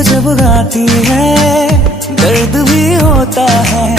गाती है, दर्द भी होता है,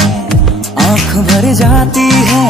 आँख भर जाती है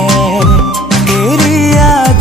तेरी याद।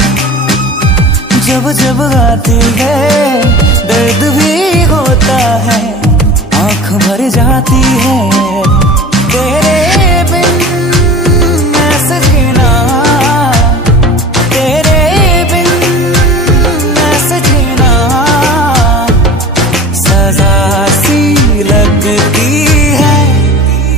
जब जब गाती है, दर्द भी है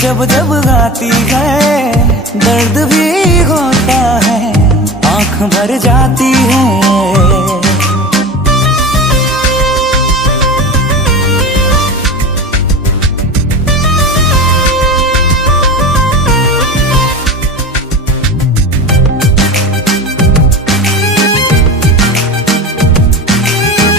जब जब गाती है दर्द भी होता है आँख भर जाती है।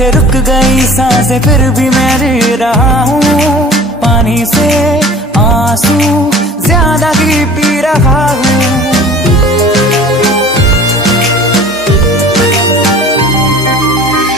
से रुक गई साँसें, फिर भी मैं रे रहा हूँ। पानी से आँसू ज़्यादा भी पी रहा हूँ।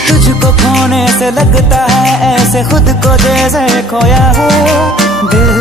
तुझको खोने से लगता है ऐसे खुद को जैसे खोया हूँ। दिल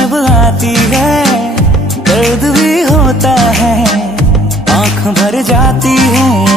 जब आती है दर्द भी होता है आँख भर जाती है।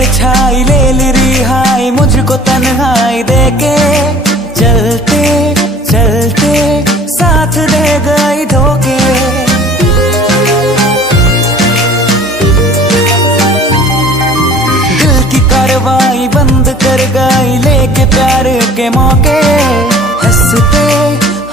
परछाई ले ली रिहाई, मुझको तन्हाई देके चलते चलते साथ दे गई धोखे। दिल की कार्रवाई बंद कर गई, लेके प्यार के मौके। हँसते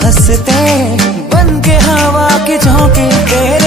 हँसते बन के हवा के झोंके तेरे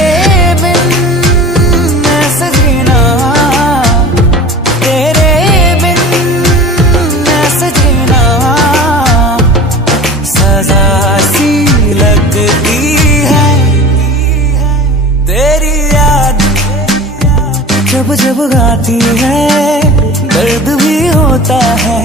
है, दर्द भी होता है,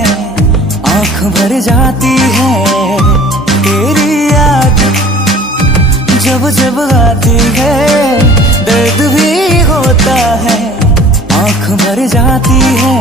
आँख भर जाती है तेरी याद। जब जब आती है, दर्द भी होता है, आँख भर जाती है